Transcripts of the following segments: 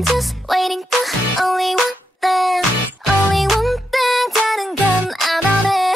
I'm just waiting for only one thing Only one thing 다른 건 안 원해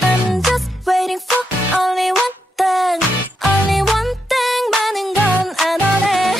I'm just waiting for only one thing Only one thing 많은 건 안 원해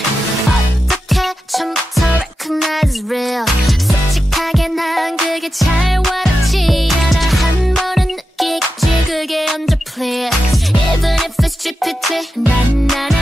어떻게 처음부터 recognize is real 솔직하게 난 그게 잘 와닿지 않아 한 번은 느끼겠지 그게 언제 please Even if it's GPT 나나나나나 It's a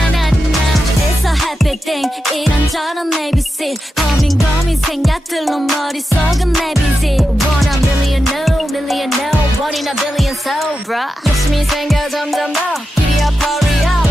happy thing 이런저런 ABC 고민 고민 생각들로 머릿속은 내 busy One a million no million no One in a billion so bruh 욕심이 생겨 점점 더 길이 up hurry up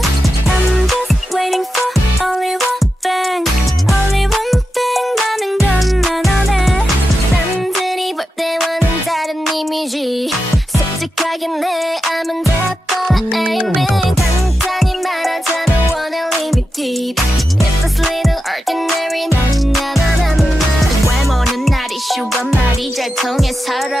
솔직하게 내 암은 다 뻔한 aiming 간단히 말하자면 원해 leave me deep If it's little ordinary 나나나나나 외모는 날 이슈가 말이 잘 통해 서로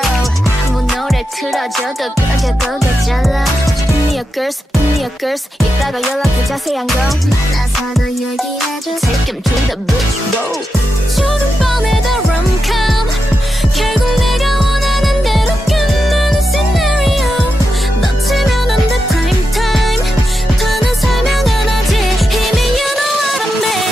아무 노래 틀어줘도 그게 그게 잘라 Me a girls, me a girls 이따가 연락해 자세한 거 만나서도 얘기해줘 Take him to the beach, whoa